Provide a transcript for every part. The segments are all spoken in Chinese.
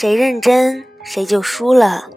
谁认真谁就输了。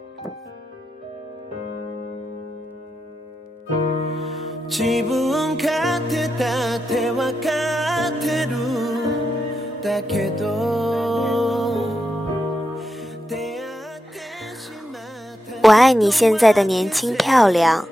我爱你现在的年轻漂亮，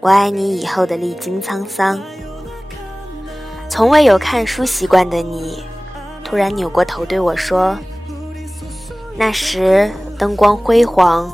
我爱你以后的历经沧桑。从未有看书习惯的你，突然扭过头对我说：“那时灯光辉煌，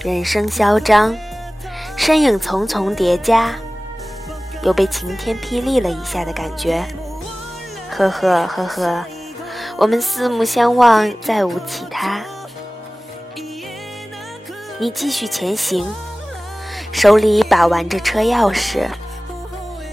人声嚣张，身影重重叠加，有被晴天霹雳了一下的感觉。”呵呵呵呵，我们四目相望，再无其他。你继续前行，手里把玩着车钥匙。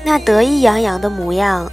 那得意洋洋的模样，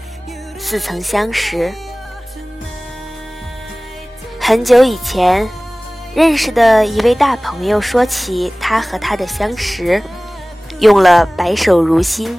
似曾相识。很久以前，认识的一位大朋友说起他和他的相识，用了“白首如新，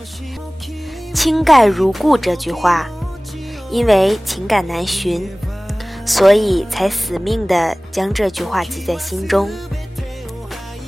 倾盖如故”这句话，因为情感难寻，所以才死命的将这句话记在心中。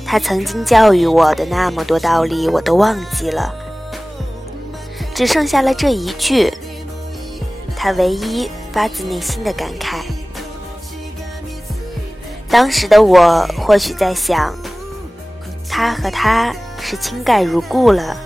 他曾经教育我的那么多道理，我都忘记了。只剩下了这一句，他唯一发自内心的感慨。当时的我或许在想，他和他是倾盖如故了，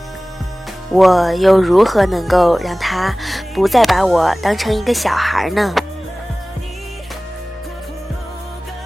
我又如何能够让他不再把我当成一个小孩呢？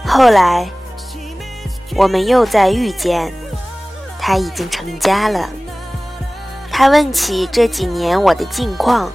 后来，我们又再遇见，他已经成家了。他问起这几年我的近况，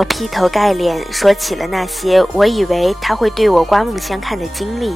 我劈头盖脸说起了那些我以为他会对我刮目相看的经历。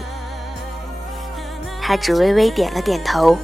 他只微微点了点头，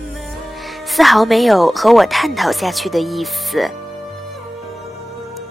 丝毫没有和我探讨下去的意思。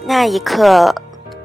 那一刻，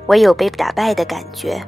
我有被打败的感觉，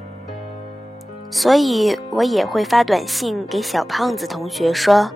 所以我也会发短信给小胖子同学说。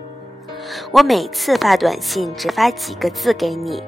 我每次发短信只发几个字给你，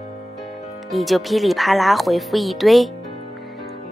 你就噼里啪啦回复一堆，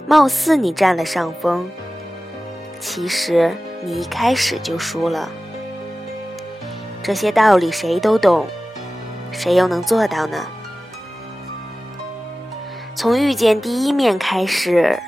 貌似你占了上风，其实你一开始就输了。这些道理谁都懂，谁又能做到呢？从遇见第一面开始，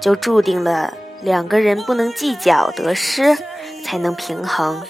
就注定了两个人不能计较得失，才能平衡。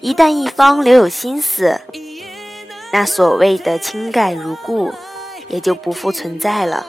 一旦一方留有心思，那所谓的倾盖如故也就不复存在了。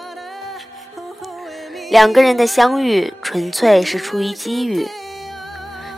两个人的相遇纯粹是出于机遇，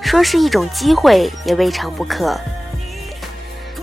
说是一种机会也未尝不可。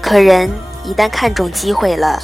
可人一旦看中机会了，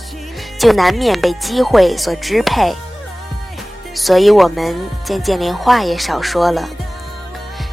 就难免被机会所支配，所以我们渐渐连话也少说了，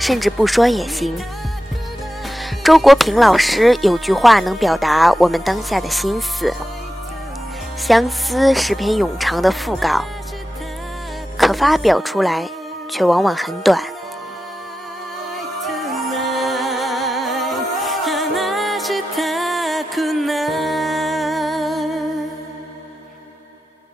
甚至不说也行。周国平老师有句话能表达我们当下的心思：相思是篇永长的讣告，可发表出来却往往很短。